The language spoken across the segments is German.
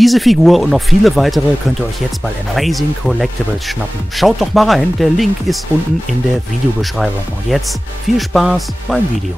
Diese Figur und noch viele weitere könnt ihr euch jetzt bei Amazing Collectibles schnappen. Schaut doch mal rein, der Link ist unten in der Videobeschreibung. Und jetzt viel Spaß beim Video.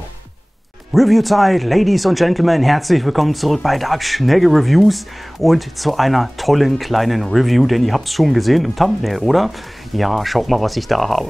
Review-Zeit, Ladies und Gentlemen, herzlich willkommen zurück bei Dark Schnegge Reviews und zu einer tollen kleinen Review, denn ihr habt es schon gesehen im Thumbnail, oder? Ja, schaut mal, was ich da habe.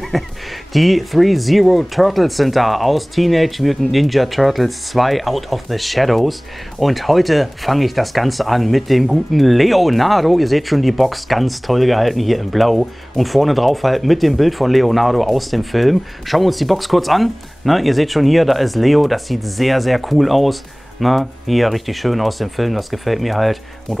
die 3-Zero Turtles sind da aus Teenage Mutant Ninja Turtles 2 Out of the Shadows. Und heute fange ich das Ganze an mit dem guten Leonardo. Ihr seht schon die Box ganz toll gehalten hier in Blau. Und vorne drauf halt mit dem Bild von Leonardo aus dem Film. Schauen wir uns die Box kurz an. Ne, ihr seht schon hier, da ist Leo. Das sieht sehr, sehr cool aus. Ne, hier richtig schön aus dem Film, das gefällt mir halt. Und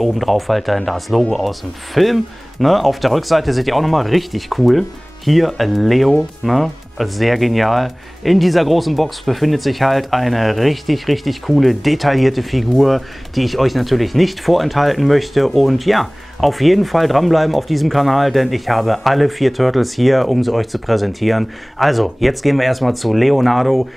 oben drauf halt dann das Logo aus dem Film. Ne? Auf der Rückseite seht ihr auch nochmal richtig cool. Hier Leo, ne? sehr genial. In dieser großen Box befindet sich halt eine richtig, richtig coole, detaillierte Figur, die ich euch natürlich nicht vorenthalten möchte. Und ja, auf jeden Fall dranbleiben auf diesem Kanal, denn ich habe alle vier Turtles hier, um sie euch zu präsentieren. Also, jetzt gehen wir erstmal zu Leonardo,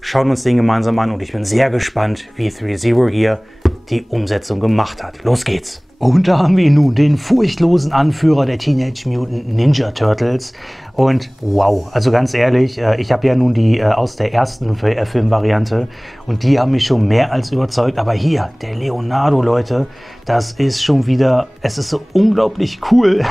schauen uns den gemeinsam an und ich bin sehr gespannt, wie 3-Zero hier die Umsetzung gemacht hat. Los geht's! Und da haben wir nun den furchtlosen Anführer der Teenage Mutant Ninja Turtles. Und wow, also ganz ehrlich, äh, ich habe ja nun die äh, aus der ersten äh, Filmvariante und die haben mich schon mehr als überzeugt. Aber hier, der Leonardo, Leute, das ist schon wieder, es ist so unglaublich cool,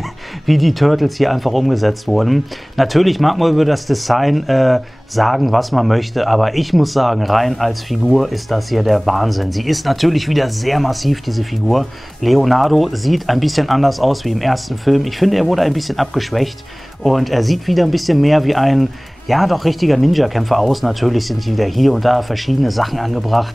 wie die Turtles hier einfach umgesetzt wurden. Natürlich mag man über das Design äh, sagen, was man möchte, aber ich muss sagen, rein als Figur ist das hier der Wahnsinn. Sie ist natürlich wieder sehr massiv, diese Figur. Leonardo sieht ein bisschen anders aus wie im ersten Film. Ich finde, er wurde ein bisschen abgeschwächt und er sieht wieder ein bisschen mehr wie ein, ja, doch richtiger Ninja-Kämpfer aus. Natürlich sind wieder hier und da verschiedene Sachen angebracht,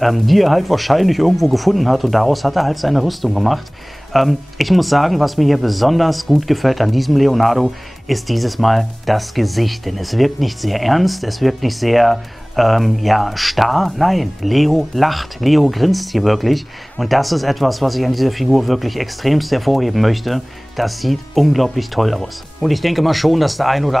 ähm, die er halt wahrscheinlich irgendwo gefunden hat und daraus hat er halt seine Rüstung gemacht. Ähm, ich muss sagen, was mir hier besonders gut gefällt an diesem Leonardo, ist dieses Mal das Gesicht. Denn es wirkt nicht sehr ernst, es wirkt nicht sehr ähm, ja, starr. Nein, Leo lacht. Leo grinst hier wirklich. Und das ist etwas, was ich an dieser Figur wirklich extremst hervorheben möchte. Das sieht unglaublich toll aus. Und ich denke mal schon, dass der ein oder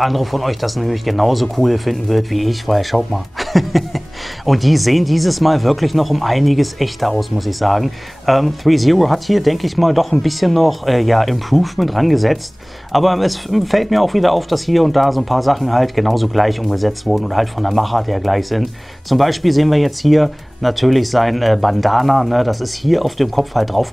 andere von euch das nämlich genauso cool finden wird wie ich, weil schaut mal. Und die sehen dieses Mal wirklich noch um einiges echter aus, muss ich sagen. Ähm, 3.0 hat hier, denke ich mal, doch ein bisschen noch äh, ja, Improvement rangesetzt. Aber es fällt mir auch wieder auf, dass hier und da so ein paar Sachen halt genauso gleich umgesetzt wurden oder halt von der Machart her gleich sind. Zum Beispiel sehen wir jetzt hier natürlich sein äh, Bandana. Ne? Das ist hier auf dem Kopf halt drauf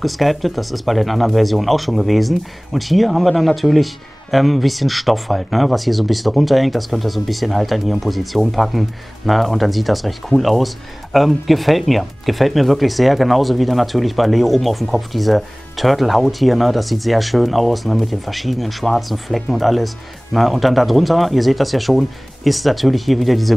gesculptet. Das ist bei den anderen Versionen auch schon gewesen. Und hier haben wir dann natürlich ähm, ein bisschen Stoff halt, ne? was hier so ein bisschen runterhängt. Das könnt ihr so ein bisschen halt dann hier in Position packen ne? und dann sieht das recht cool aus. Ähm, gefällt mir, gefällt mir wirklich sehr. Genauso wie dann natürlich bei Leo oben auf dem Kopf diese Turtle-Haut hier, ne? das sieht sehr schön aus ne? mit den verschiedenen schwarzen Flecken und alles. Ne? Und dann darunter, ihr seht das ja schon, ist natürlich hier wieder diese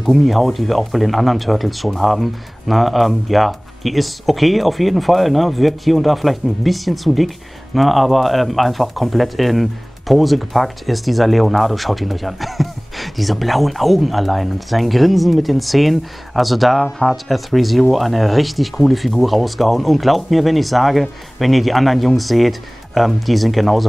Gummihaut, die wir auch bei den anderen Turtles schon haben. Ne? Ähm, ja, die ist okay auf jeden Fall, ne? wirkt hier und da vielleicht ein bisschen zu dick, ne? aber ähm, einfach komplett in Pose gepackt ist dieser Leonardo. Schaut ihn euch an. Diese blauen Augen allein und sein Grinsen mit den Zähnen. Also da hat F3-Zero eine richtig coole Figur rausgehauen. Und glaubt mir, wenn ich sage, wenn ihr die anderen Jungs seht, ähm, die sind genauso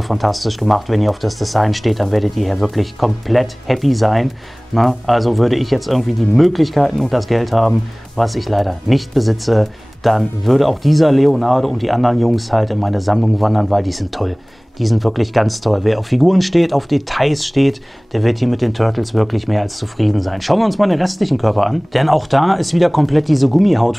fantastisch gemacht. Wenn ihr auf das Design steht, dann werdet ihr hier wirklich komplett happy sein. Na, also würde ich jetzt irgendwie die Möglichkeiten und das Geld haben, was ich leider nicht besitze, dann würde auch dieser Leonardo und die anderen Jungs halt in meine Sammlung wandern, weil die sind toll. Die sind wirklich ganz toll. Wer auf Figuren steht, auf Details steht, der wird hier mit den Turtles wirklich mehr als zufrieden sein. Schauen wir uns mal den restlichen Körper an. Denn auch da ist wieder komplett diese Gummihaut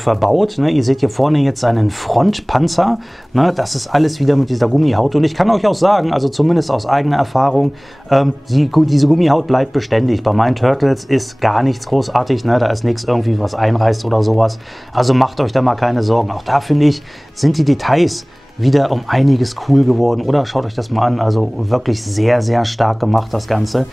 verbaut. Ne? Ihr seht hier vorne jetzt einen Frontpanzer. Ne? Das ist alles wieder mit dieser Gummihaut. Und ich kann euch auch sagen, also zumindest aus eigener Erfahrung, ähm, die, diese Gummihaut bleibt beständig. Bei meinen Turtles ist gar nichts großartig. Ne? Da ist nichts irgendwie, was einreißt oder sowas. Also macht euch da mal keine Sorgen. Auch da finde ich, sind die Details wieder um einiges cool geworden. Oder schaut euch das mal an, also wirklich sehr, sehr stark gemacht das Ganze.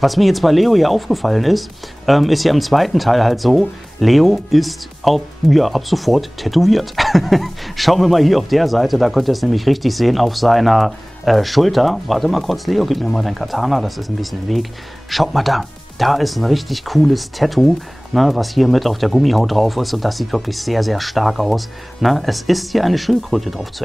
Was mir jetzt bei Leo hier aufgefallen ist, ähm, ist ja im zweiten Teil halt so, Leo ist ab, ja, ab sofort tätowiert. Schauen wir mal hier auf der Seite, da könnt ihr es nämlich richtig sehen auf seiner äh, Schulter. Warte mal kurz, Leo, gib mir mal dein Katana, das ist ein bisschen im Weg. Schaut mal da, da ist ein richtig cooles Tattoo ne, was hier mit auf der Gummihaut drauf ist und das sieht wirklich sehr, sehr stark aus. Ne. Es ist hier eine Schildkröte drauf zu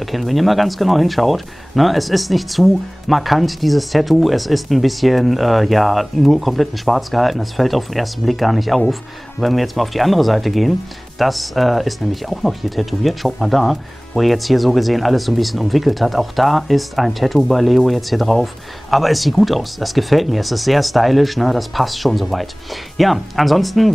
erkennen, wenn ihr mal ganz genau hinschaut. Ne. Es ist nicht zu markant, dieses Tattoo. Es ist ein bisschen, äh, ja, nur komplett in schwarz gehalten. Das fällt auf den ersten Blick gar nicht auf. Und wenn wir jetzt mal auf die andere Seite gehen, das äh, ist nämlich auch noch hier tätowiert. Schaut mal da, wo er jetzt hier so gesehen alles so ein bisschen umwickelt hat. Auch da ist ein Tattoo bei Leo jetzt hier drauf. Aber es sieht gut aus. Das gefällt mir. Es ist sehr stylisch. Ne? Das passt schon soweit. Ja, ansonsten,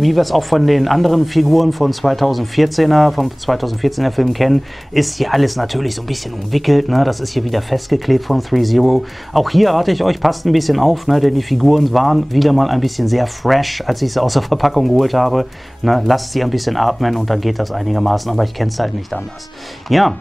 wie wir es auch von den anderen Figuren von 2014er, vom 2014er Film kennen, ist hier alles natürlich so ein bisschen umwickelt. Ne? Das ist hier wieder festgeklebt von 3-0. Auch hier rate ich euch, passt ein bisschen auf, ne? denn die Figuren waren wieder mal ein bisschen sehr fresh, als ich sie aus der Verpackung geholt habe. Ne? Lasst sie ein bisschen atmen und dann geht das einigermaßen, aber ich kenne es halt nicht anders. Ja,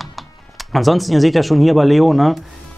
ansonsten, ihr seht ja schon hier bei Leo, ne?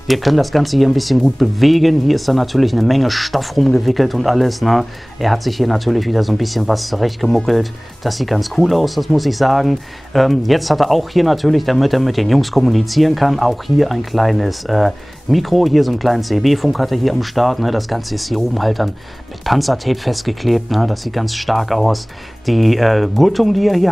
Wir können das Ganze hier ein bisschen gut bewegen. Hier ist dann natürlich eine Menge Stoff rumgewickelt und alles. Ne? Er hat sich hier natürlich wieder so ein bisschen was zurechtgemuckelt. Das sieht ganz cool aus, das muss ich sagen. Ähm, jetzt hat er auch hier natürlich, damit er mit den Jungs kommunizieren kann, auch hier ein kleines äh, Mikro. Hier so einen kleinen CB-Funk hat er hier am Start. Ne? Das Ganze ist hier oben halt dann mit Panzertape festgeklebt. Ne? Das sieht ganz stark aus. Die äh, Gurtung, die er hier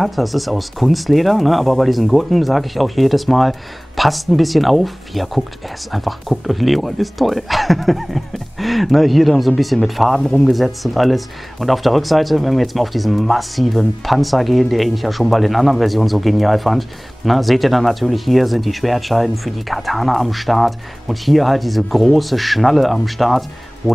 hat, das ist aus Kunstleder. Ne? Aber bei diesen Gurten sage ich auch jedes Mal, passt ein bisschen auf, wie er guckt. Er ist einfach, guckt euch Leo an, ist toll. ne? Hier dann so ein bisschen mit Faden rumgesetzt und alles. Und auf der Rückseite, wenn wir jetzt mal auf diesen massiven Panzer gehen, der ich ja schon bei den anderen Versionen so genial fand, ne? seht ihr dann natürlich, hier sind die Schwertscheiden für die Katana am Start. Und hier halt diese große Schnalle am Start wo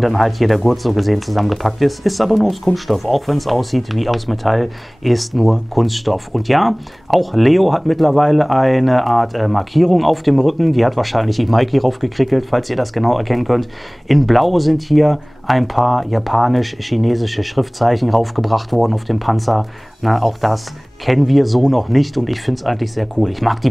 dann halt hier der Gurt so gesehen zusammengepackt ist. Ist aber nur aus Kunststoff, auch wenn es aussieht wie aus Metall, ist nur Kunststoff. Und ja, auch Leo hat mittlerweile eine Art äh, Markierung auf dem Rücken. Die hat wahrscheinlich die Mikey raufgekrickelt, falls ihr das genau erkennen könnt. In Blau sind hier ein paar japanisch-chinesische Schriftzeichen raufgebracht worden auf dem Panzer. Na, auch das kennen wir so noch nicht und ich finde es eigentlich sehr cool. Ich mag die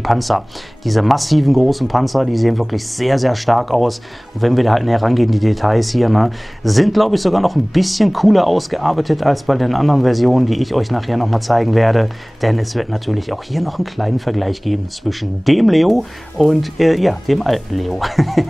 Panzer. Diese massiven großen Panzer, die sehen wirklich sehr, sehr stark aus. Und wenn wir da halt näher rangehen, die Details hier, ne, sind glaube ich sogar noch ein bisschen cooler ausgearbeitet als bei den anderen Versionen, die ich euch nachher nochmal zeigen werde. Denn es wird natürlich auch hier noch einen kleinen Vergleich geben zwischen dem Leo und äh, ja, dem alten Leo.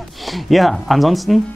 ja, ansonsten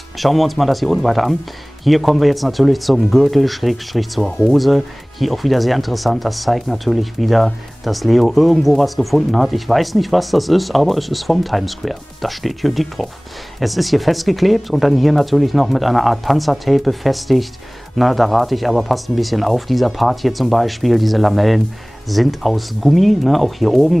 Schauen wir uns mal das hier unten weiter an. Hier kommen wir jetzt natürlich zum Gürtel, Schrägstrich zur Hose. Hier auch wieder sehr interessant. Das zeigt natürlich wieder, dass Leo irgendwo was gefunden hat. Ich weiß nicht, was das ist, aber es ist vom Times Square. Das steht hier dick drauf. Es ist hier festgeklebt und dann hier natürlich noch mit einer Art Panzertape befestigt. Na, da rate ich aber, passt ein bisschen auf. Dieser Part hier zum Beispiel, diese Lamellen, sind aus Gummi, ne, auch hier oben,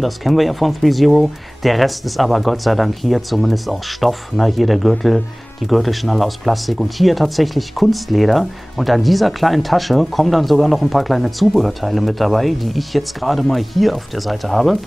das kennen wir ja von 3.0. Der Rest ist aber Gott sei Dank hier zumindest aus Stoff. Ne, hier der Gürtel, die Gürtelschnalle aus Plastik und hier tatsächlich Kunstleder. Und an dieser kleinen Tasche kommen dann sogar noch ein paar kleine Zubehörteile mit dabei, die ich jetzt gerade mal hier auf der Seite habe.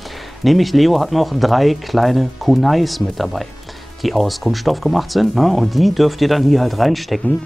Nämlich Leo hat noch drei kleine Kunais mit dabei, die aus Kunststoff gemacht sind. Ne, und die dürft ihr dann hier halt reinstecken.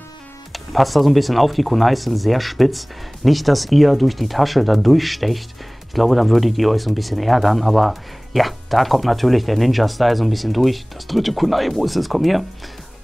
Passt da so ein bisschen auf, die Kunais sind sehr spitz. Nicht, dass ihr durch die Tasche da durchstecht. Ich glaube, dann würdet ihr euch so ein bisschen ärgern. Aber ja, da kommt natürlich der Ninja-Style so ein bisschen durch. Das dritte Kunai, wo ist es? Komm her.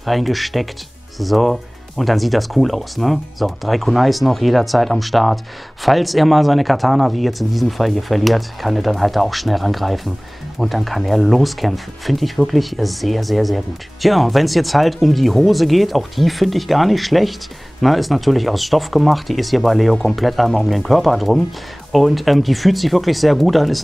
Reingesteckt. So, und dann sieht das cool aus. Ne? So, drei Kunais noch jederzeit am Start. Falls er mal seine Katana, wie jetzt in diesem Fall hier, verliert, kann er dann halt da auch schnell rangreifen und dann kann er loskämpfen. Finde ich wirklich sehr, sehr, sehr gut. Tja, wenn es jetzt halt um die Hose geht, auch die finde ich gar nicht schlecht. Ne, ist natürlich aus Stoff gemacht. Die ist hier bei Leo komplett einmal um den Körper drum. Und ähm, die fühlt sich wirklich sehr gut an, ist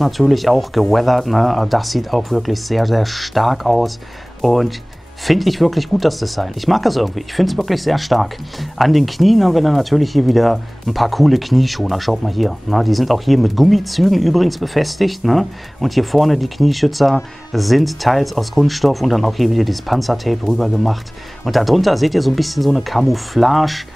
natürlich auch geweathert. Ne? Das sieht auch wirklich sehr, sehr stark aus. Und Finde ich wirklich gut, das Design. Ich mag das irgendwie. Ich finde es wirklich sehr stark. An den Knien haben wir dann natürlich hier wieder ein paar coole Knieschoner. Schaut mal hier. Ne? Die sind auch hier mit Gummizügen übrigens befestigt. Ne? Und hier vorne die Knieschützer sind teils aus Kunststoff und dann auch hier wieder dieses Panzertape rüber gemacht. Und darunter seht ihr so ein bisschen so eine Camouflage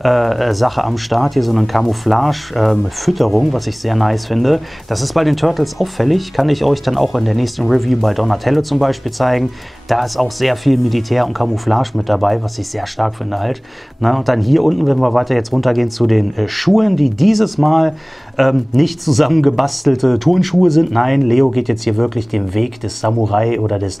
äh, Sache am Start. Hier so eine Camouflage-Fütterung, ähm, was ich sehr nice finde. Das ist bei den Turtles auffällig. Kann ich euch dann auch in der nächsten Review bei Donatello zum Beispiel zeigen. Da ist auch sehr viel Militär und Camouflage mit dabei, was ich sehr stark finde halt. Na, und dann hier unten, wenn wir weiter jetzt runtergehen zu den äh, Schuhen, die dieses Mal ähm, nicht zusammengebastelte Turnschuhe sind. Nein, Leo geht jetzt hier wirklich den Weg des Samurai oder des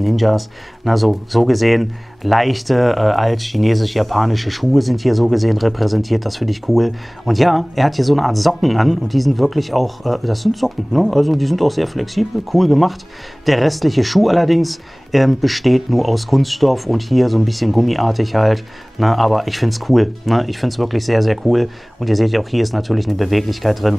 Ninjas. Na, so, so gesehen leichte, äh, alt chinesisch-japanische Schuhe sind hier so gesehen repräsentiert. Das finde ich cool. Und ja, er hat hier so eine Art Socken an und die sind wirklich auch, äh, das sind Socken, ne? also die sind auch sehr flexibel, cool gemacht. Der restliche Schuh allerdings ähm, besteht nur aus Kunststoff und hier so ein bisschen gummiartig halt. Ne? Aber ich finde es cool. Ne? Ich finde es wirklich sehr, sehr cool. Und ihr seht ja auch, hier ist natürlich eine Beweglichkeit drin,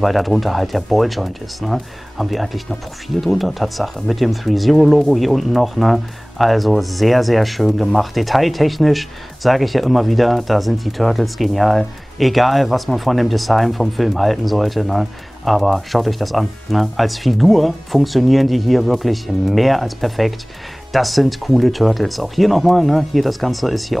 weil darunter halt der Balljoint ist. Ne? Haben wir eigentlich noch Profil drunter? Tatsache. Mit dem 3-0-Logo hier unten noch. Ne? Also sehr, sehr schön gemacht. Detailtechnisch sage ich ja immer wieder, da sind die Turtles genial. Egal, was man von dem Design vom Film halten sollte. Ne? Aber schaut euch das an. Ne? Als Figur funktionieren die hier wirklich mehr als perfekt. Das sind coole Turtles. Auch hier nochmal, ne? hier das Ganze ist hier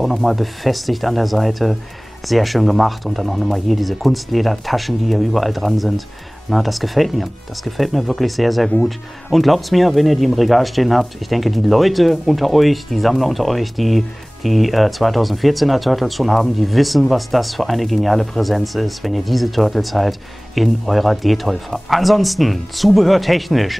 auch nochmal befestigt an der Seite. Sehr schön gemacht und dann auch nochmal hier diese Kunstledertaschen, die hier überall dran sind. Na, das gefällt mir. Das gefällt mir wirklich sehr, sehr gut. Und glaubt mir, wenn ihr die im Regal stehen habt, ich denke, die Leute unter euch, die Sammler unter euch, die die äh, 2014er Turtles schon haben, die wissen, was das für eine geniale Präsenz ist, wenn ihr diese Turtles halt in eurer Detolf habt. Ansonsten, zubehörtechnisch,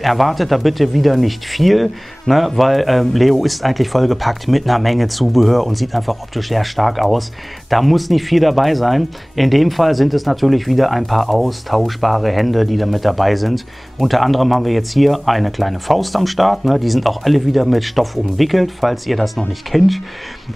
erwartet da bitte wieder nicht viel, ne, weil ähm, Leo ist eigentlich vollgepackt mit einer Menge Zubehör und sieht einfach optisch sehr stark aus. Da muss nicht viel dabei sein. In dem Fall sind es natürlich wieder ein paar austauschbare Hände, die da mit dabei sind. Unter anderem haben wir jetzt hier eine kleine Faust am Start. Ne, die sind auch alle wieder mit Stoff umwickelt, falls ihr das noch nicht kennt.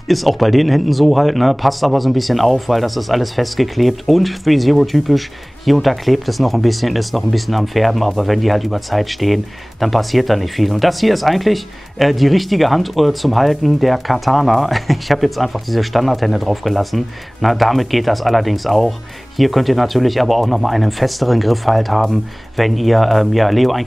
Ist auch bei den Händen so halt, ne? passt aber so ein bisschen auf, weil das ist alles festgeklebt und 3-0 typisch. Hier und da klebt es noch ein bisschen, ist noch ein bisschen am Färben, aber wenn die halt über Zeit stehen, dann passiert da nicht viel. Und das hier ist eigentlich äh, die richtige Hand äh, zum Halten der Katana. Ich habe jetzt einfach diese Standardhände drauf gelassen. Na, damit geht das allerdings auch. Hier könnt ihr natürlich aber auch nochmal einen festeren Griff halt haben, wenn ihr ähm, ja, Leo ein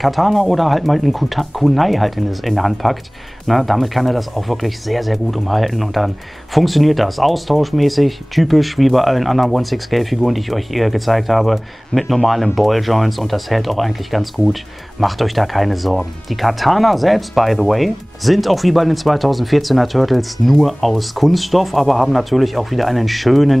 Katana oder halt mal einen Kunai halt in, in der Hand packt. Na, damit kann er das auch wirklich sehr, sehr gut umhalten und dann funktioniert das austauschmäßig, typisch wie bei allen anderen 1-6-Scale-Figuren, die ich euch hier gezeigt habe, mit normalen Balljoints und das hält auch eigentlich ganz gut. Macht euch da keine Sorgen. Die Katana selbst, by the way, sind auch wie bei den 2014er Turtles nur aus Kunststoff, aber haben natürlich auch wieder einen schönen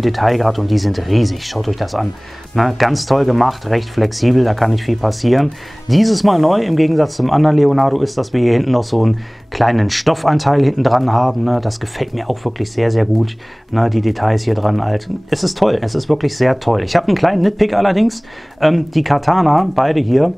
Detailgrad und die sind riesig. Schaut euch das an. Na, ganz toll gemacht, recht flexibel, da kann nicht viel passieren. Dieses Mal neu, im Gegensatz zum anderen Leonardo, ist, dass wir hier hinten noch so einen kleinen Stoffanteil hinten dran haben. Ne? Das gefällt mir auch wirklich sehr, sehr gut. Ne? Die Details hier dran halt. Es ist toll, es ist wirklich sehr toll. Ich habe einen kleinen Nitpick allerdings. Ähm, die Katana, beide hier,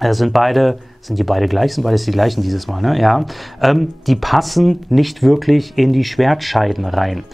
äh, sind beide sind die beide gleich? Sind beides die gleichen dieses Mal, ne? Ja. Ähm, die passen nicht wirklich in die Schwertscheiden rein.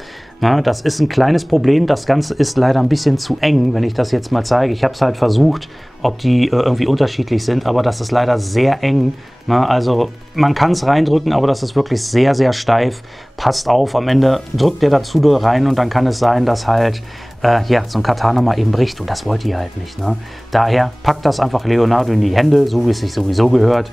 Na, das ist ein kleines Problem. Das Ganze ist leider ein bisschen zu eng, wenn ich das jetzt mal zeige. Ich habe es halt versucht, ob die äh, irgendwie unterschiedlich sind, aber das ist leider sehr eng. Na, also man kann es reindrücken, aber das ist wirklich sehr, sehr steif. Passt auf, am Ende drückt der dazu rein und dann kann es sein, dass halt äh, ja, so ein Katana mal eben bricht und das wollt ihr halt nicht. Ne? Daher packt das einfach Leonardo in die Hände, so wie es sich sowieso gehört.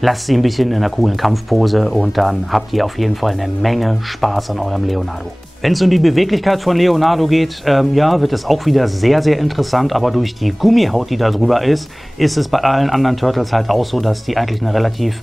Lasst sie ein bisschen in einer coolen Kampfpose und dann habt ihr auf jeden Fall eine Menge Spaß an eurem Leonardo. Wenn es um die Beweglichkeit von Leonardo geht, ähm, ja, wird es auch wieder sehr, sehr interessant. Aber durch die Gummihaut, die da drüber ist, ist es bei allen anderen Turtles halt auch so, dass die eigentlich eine relativ,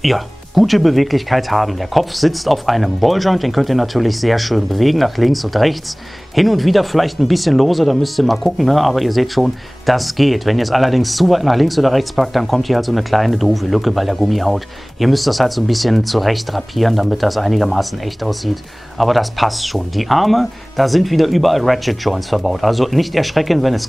ja, gute Beweglichkeit haben. Der Kopf sitzt auf einem Balljoint, den könnt ihr natürlich sehr schön bewegen, nach links und rechts. Hin und wieder vielleicht ein bisschen lose, da müsst ihr mal gucken, ne? aber ihr seht schon, das geht. Wenn ihr es allerdings zu weit nach links oder rechts packt, dann kommt hier halt so eine kleine doofe Lücke bei der Gummihaut. Ihr müsst das halt so ein bisschen zurecht drapieren, damit das einigermaßen echt aussieht. Aber das passt schon. Die Arme, da sind wieder überall Ratchet Joints verbaut. Also nicht erschrecken, wenn es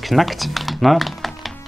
knackt. Ne?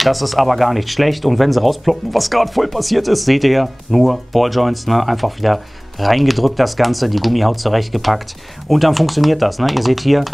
Das ist aber gar nicht schlecht. Und wenn sie rausploppen, was gerade voll passiert ist, seht ihr nur Balljoints. Ne? Einfach wieder reingedrückt das Ganze, die Gummihaut zurechtgepackt. Und dann funktioniert das. Ne? Ihr seht hier,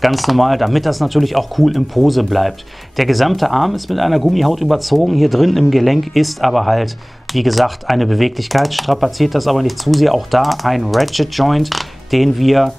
ganz normal, damit das natürlich auch cool in Pose bleibt. Der gesamte Arm ist mit einer Gummihaut überzogen. Hier drin im Gelenk ist aber halt, wie gesagt, eine Beweglichkeit. Strapaziert das aber nicht zu sehr. Auch da ein Ratchet Joint, den wir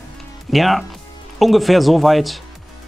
ja ungefähr so weit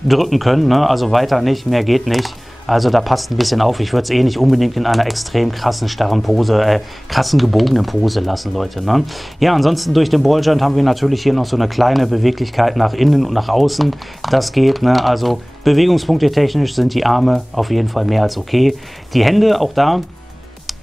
drücken können. Ne? Also weiter nicht, mehr geht nicht. Also da passt ein bisschen auf. Ich würde es eh nicht unbedingt in einer extrem krassen, starren Pose, äh, krassen gebogenen Pose lassen, Leute. Ne? Ja, ansonsten durch den Balljoint haben wir natürlich hier noch so eine kleine Beweglichkeit nach innen und nach außen. Das geht, ne? also Bewegungspunkte technisch sind die Arme auf jeden Fall mehr als okay. Die Hände, auch da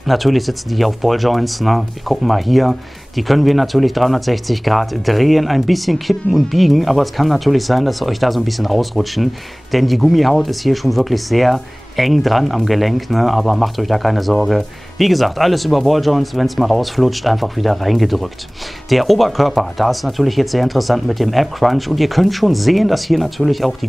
Natürlich sitzen die hier auf Balljoints. Ne? Wir gucken mal hier. Die können wir natürlich 360 Grad drehen, ein bisschen kippen und biegen, aber es kann natürlich sein, dass sie euch da so ein bisschen rausrutschen. Denn die Gummihaut ist hier schon wirklich sehr eng dran am Gelenk, ne? aber macht euch da keine Sorge. Wie gesagt, alles über Balljoints, wenn es mal rausflutscht, einfach wieder reingedrückt. Der Oberkörper, da ist natürlich jetzt sehr interessant mit dem App Crunch und ihr könnt schon sehen, dass hier natürlich auch die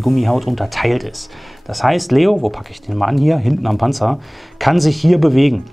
Gummihaut unterteilt ist. Das heißt, Leo, wo packe ich den mal an hier, hinten am Panzer, kann sich hier bewegen.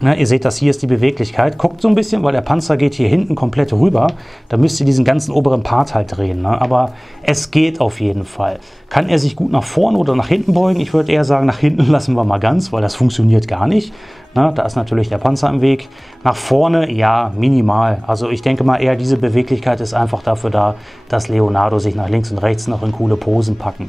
Ne, ihr seht, das hier ist die Beweglichkeit. Guckt so ein bisschen, weil der Panzer geht hier hinten komplett rüber. Da müsst ihr diesen ganzen oberen Part halt drehen. Ne? Aber es geht auf jeden Fall. Kann er sich gut nach vorne oder nach hinten beugen? Ich würde eher sagen, nach hinten lassen wir mal ganz, weil das funktioniert gar nicht. Ne? Da ist natürlich der Panzer im Weg. Nach vorne, ja, minimal. Also ich denke mal eher, diese Beweglichkeit ist einfach dafür da, dass Leonardo sich nach links und rechts noch in coole Posen packen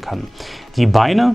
kann. Die Beine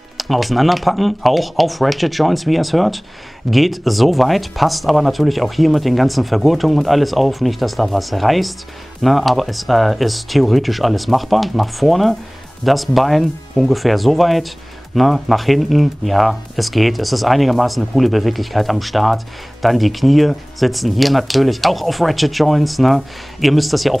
auseinanderpacken, auch auf Ratchet Joints, wie ihr es hört. Geht so weit, passt aber natürlich auch hier mit den ganzen Vergurtungen und alles auf, nicht, dass da was reißt, ne, aber es äh, ist theoretisch alles machbar. Nach vorne, das Bein ungefähr so weit, Ne, nach hinten, ja, es geht. Es ist einigermaßen eine coole Beweglichkeit am Start. Dann die Knie sitzen hier natürlich auch auf Ratchet Joints. Ne. Ihr müsst das ja auch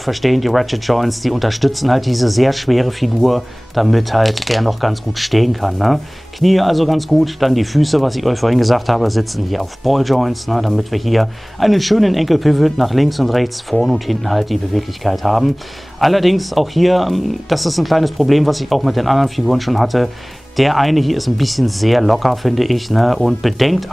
verstehen, die Ratchet Joints, die unterstützen halt diese sehr schwere Figur, damit halt er noch ganz gut stehen kann. Ne. Knie also ganz gut. Dann die Füße, was ich euch vorhin gesagt habe, sitzen hier auf Ball Joints, ne, damit wir hier einen schönen Enkelpivot nach links und rechts, vorne und hinten halt die Beweglichkeit haben. Allerdings auch hier, ähm, das ist ein kleines Problem, was ich auch mit den anderen Figuren schon hatte. Der eine hier ist ein bisschen sehr locker, finde ich. Ne? Und bedenkt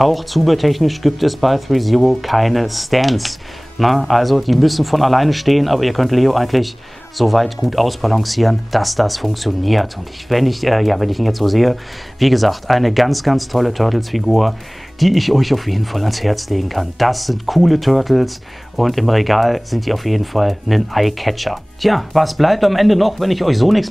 auch, zubehörtechnisch gibt es bei 3.0 keine Stands. Ne? Also die müssen von alleine stehen, aber ihr könnt Leo eigentlich so weit gut ausbalancieren, dass das funktioniert. Und ich, wenn, ich, äh, ja, wenn ich ihn jetzt so sehe, wie gesagt, eine ganz, ganz tolle Turtles-Figur die ich euch auf jeden Fall ans Herz legen kann. Das sind coole Turtles und im Regal sind die auf jeden Fall ein Eye-Catcher. Tja, was bleibt am Ende noch, wenn ich euch so nichts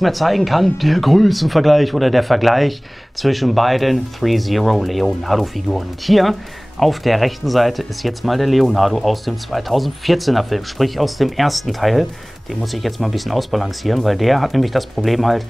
mehr zeigen kann? Der Größenvergleich oder der Vergleich zwischen beiden 3-0 Leonardo-Figuren. Und hier auf der rechten Seite ist jetzt mal der Leonardo aus dem 2014er Film, sprich aus dem ersten Teil. Den muss ich jetzt mal ein bisschen ausbalancieren, weil der hat nämlich das Problem halt,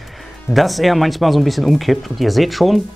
dass er manchmal so ein bisschen umkippt. Und ihr seht schon,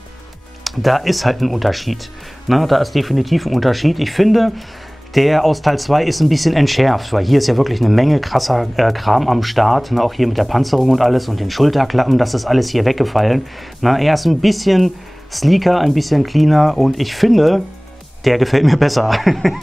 da ist halt ein Unterschied. Na, da ist definitiv ein Unterschied. Ich finde, der aus Teil 2 ist ein bisschen entschärft, weil hier ist ja wirklich eine Menge krasser äh, Kram am Start. Ne, auch hier mit der Panzerung und alles und den Schulterklappen, das ist alles hier weggefallen. Na, er ist ein bisschen sleeker, ein bisschen cleaner und ich finde, der gefällt mir besser.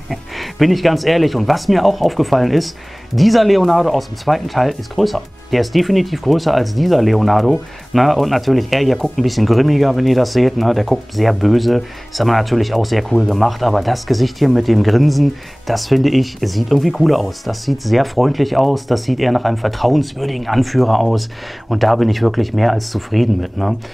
Bin ich ganz ehrlich. Und was mir auch aufgefallen ist, dieser Leonardo aus dem zweiten Teil ist größer. Der ist definitiv größer als dieser Leonardo. Na, und natürlich, er hier guckt ein bisschen grimmiger, wenn ihr das seht. Na, der guckt sehr böse. Ist aber natürlich auch sehr cool gemacht. Aber das Gesicht hier mit dem Grinsen, das finde ich, sieht irgendwie cooler aus. Das sieht sehr freundlich aus. Das sieht eher nach einem vertrauenswürdigen Anführer aus. Und da bin ich wirklich mehr als zufrieden mit. Ne?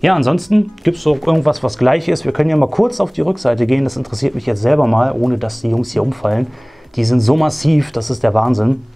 Ja, ansonsten gibt es auch irgendwas, was gleich ist. Wir können ja mal kurz auf die Rückseite gehen. Das interessiert mich jetzt selber mal, ohne dass die Jungs hier umfallen. Die sind so massiv, das ist der Wahnsinn.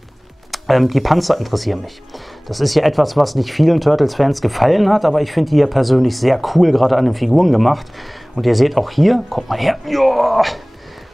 Ähm, die Panzer interessieren mich. Das ist ja etwas, was nicht vielen Turtles-Fans gefallen hat, aber ich finde die ja persönlich sehr cool, gerade an den Figuren gemacht. Und ihr seht auch hier, kommt mal her, ja,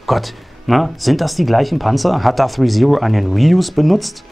Gott, na, sind das die gleichen Panzer? Hat da 3-0 einen Reuse benutzt?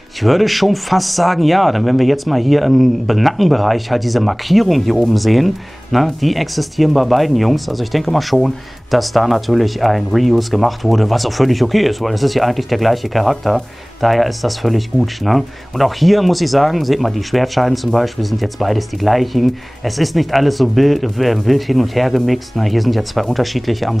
Ich würde schon fast sagen, ja, denn wenn wir jetzt mal hier im Nackenbereich halt diese Markierung hier oben sehen, ne, die existieren bei beiden Jungs. Also ich denke mal schon, dass da natürlich ein Reuse gemacht wurde, was auch völlig okay ist, weil das ist ja eigentlich der gleiche Charakter. Daher ist das völlig gut. Ne? Und auch hier muss ich sagen, seht mal, die Schwertscheiden zum Beispiel sind jetzt beides die gleichen. Es ist nicht alles so wild, äh, wild hin und her gemixt. Na, hier sind ja zwei unterschiedliche am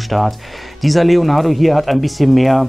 Start. Dieser Leonardo hier hat ein bisschen mehr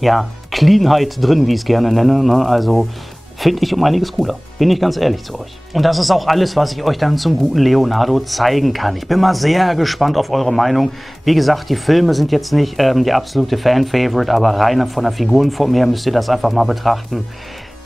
ja, Cleanheit drin, wie ich es gerne nenne. Ne? Also finde ich um einiges cooler. Bin ich ganz ehrlich zu euch. Und das ist auch alles, was ich euch dann zum guten Leonardo zeigen kann. Ich bin mal sehr gespannt auf eure Meinung. Wie gesagt, die Filme sind jetzt nicht ähm, die absolute Fan-Favorite, aber rein von der Figurenform her müsst ihr das einfach mal betrachten.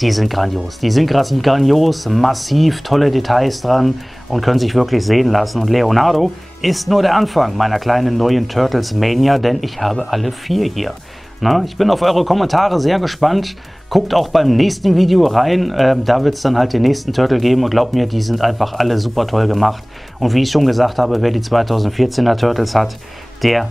Die sind grandios. Die sind grandios, massiv, tolle Details dran und können sich wirklich sehen lassen. Und Leonardo ist nur der Anfang meiner kleinen neuen Turtles Mania, denn ich habe alle vier hier. Na, ich bin auf eure Kommentare sehr gespannt. Guckt auch beim nächsten Video rein. Ähm, da wird es dann halt den nächsten Turtle geben. Und glaubt mir, die sind einfach alle super toll gemacht. Und wie ich schon gesagt habe, wer die 2014er Turtles hat, der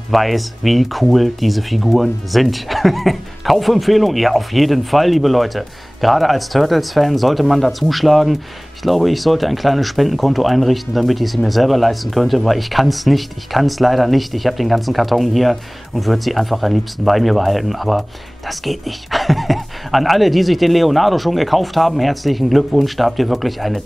weiß, wie cool diese Figuren sind. Kaufempfehlung? Ja, auf jeden Fall, liebe Leute. Gerade als Turtles-Fan sollte man da zuschlagen. Ich glaube, ich sollte ein kleines Spendenkonto einrichten, damit ich sie mir selber leisten könnte, weil ich kann es nicht. Ich kann es leider nicht. Ich habe den ganzen Karton hier und würde sie einfach am liebsten bei mir behalten. Aber das geht nicht. An alle, die sich den Leonardo schon gekauft haben, herzlichen Glückwunsch. Da habt ihr wirklich eine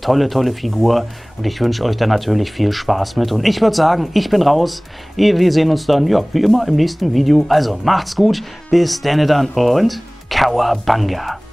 tolle, tolle Figur. Und ich wünsche euch da natürlich viel Spaß mit. Und ich würde sagen, ich bin raus. Wir sehen uns dann, ja, wie immer im nächsten Video. Also macht's gut. Bis denn dann und Kawabanga.